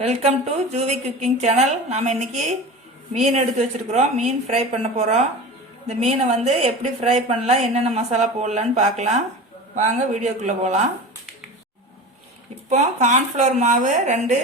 Welcome to Juvi cooking channel நாம் இன்றைக்கி மீன் எடுத்து வச்சுருக்குறோம். மீன் ஃப்ரை பண்ண போகிறோம் இந்த மீனை வந்து எப்படி ஃப்ரை பண்ணலாம் என்னென்ன மசாலா போடலான்னு பார்க்கலாம். வாங்க வீடியோக்குள்ளே போகலாம் இப்போ கார்ன்ஃப்ளவர் மாவு ரெண்டு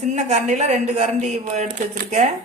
சின்ன கரண்டியில் ரெண்டு கரண்டி எடுத்து வச்சுருக்கேன்.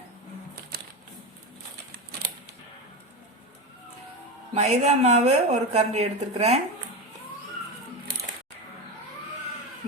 மைதா மாவு ஒரு கரண்டி எடுத்துருக்குறேன்.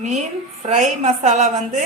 மீன் ஃப்ரை மசாலா வந்து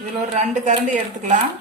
இதில் ஒரு ரெண்டு கரண்டி எடுத்துக்கலாம்.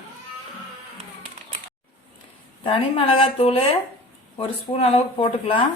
தனி மிளகாத்தூள் ஒரு ஸ்பூன் அளவுக்கு போட்டுக்கலாம்.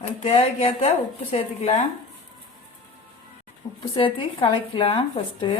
அது தேவைக்கேற்ற உப்பு சேர்த்துக்கலாம். உப்பு சேர்த்து கலக்கலாம் ஃபஸ்ட்டு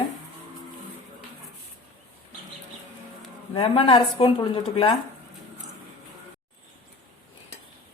லெமன் அரை ஸ்பூன் புழிஞ்சு விட்டுக்கலாம்.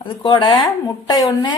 அது கூட முட்டை ஒன்று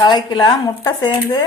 கலக்கலாம். முட்டை சேர்ந்து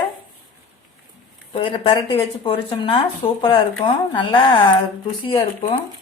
பெர- பெரட்டி வச்சு பொரிச்சோம்னா சூப்பராக இருக்கும். நல்லா ருசியாக இருக்கும்.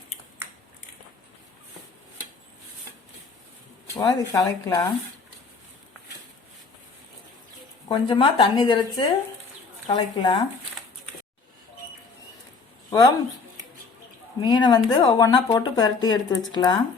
அது இது கலக்கலாம். கொஞ்சமாக தண்ணி தெளித்து கலக்கலாம். இப்போ மீனை வந்து ஒவ்வொன்றா போட்டு பெரட்டி எடுத்து வச்சுக்கலாம்.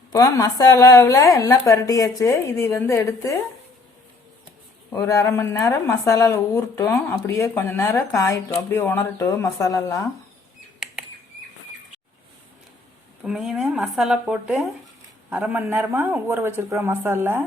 இப்போ மசாலாவில் எல்லாம் பிரட்டியாச்சு. இது வந்து எடுத்து ஒரு அரை மணி நேரம் மசாலாவில் ஊறட்டும் அப்படியே கொஞ்ச நேரம் காயட்டும் அப்படியே உணரட்டும் மசாலாலாம். இப்போ மீன் மசாலா போட்டு அரை மணி நேரமாக ஊற வச்சுருக்குறோம் மசாலா.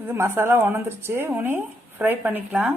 இது மசாலா உணர்ந்துருச்சு உனி ஃப்ரை பண்ணிக்கலாம்.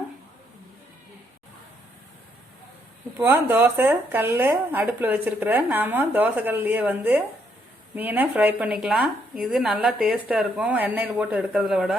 இப்போது தோசை கல் அடுப்பில் வச்சுருக்கிறேன் நாம் தோசை கல்லையே வந்து மீனை ஃப்ரை பண்ணிக்கலாம். இது நல்லா டேஸ்ட்டாக இருக்கும் எண்ணெயில் போட்டு எடுக்கிறதுல விட.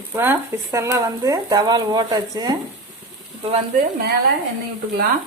இப்போ ஃபிஷ் எல்லாம் வந்து தவால் ஓட்டாச்சு. இப்போ வந்து மேலே எண்ணெய் விட்டுக்கலாம்.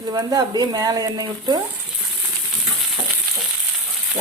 இது வந்து அப்படியே மேலே எண்ணெய் விட்டு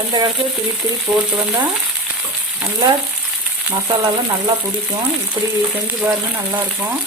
எந்த காலத்தில் திருப்பி திருப்பி போட்டு வந்தால் நல்லா மசாலாலாம் நல்லா பிடிக்கும். இப்படி செஞ்சு பாருங்கள் நல்லாயிருக்கும்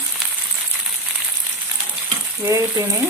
வேகத்தீனி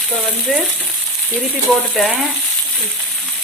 இப்போ வந்து திருப்பி போட்டுட்டேன்.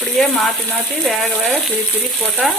இப்படியே மாற்றி மாற்றி வேக வேக திரி திரி போட்டால்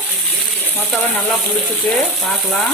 மசாலா நல்லா பிடிச்சிட்டு பார்க்கலாம்.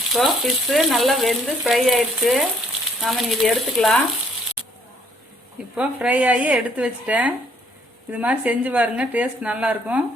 இப்போ ஃபிஷ்ஷு நல்லா வெந்து ஃப்ரை ஆயிடுச்சு. நாம் இது எடுத்துக்கலாம். இப்போ ஃப்ரை ஆகி எடுத்து வச்சிட்டேன். இது மாதிரி செஞ்சு பாருங்கள் டேஸ்ட் நல்லாயிருக்கும்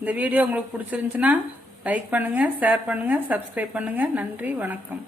இந்த வீடியோ உங்களுக்கு பிடிச்சிருந்துச்சுன்னா லைக் பண்ணுங்கள் ஷேர் பண்ணுங்கள் சப்ஸ்கிரைப் பண்ணுங்கள் நன்றி வணக்கம்.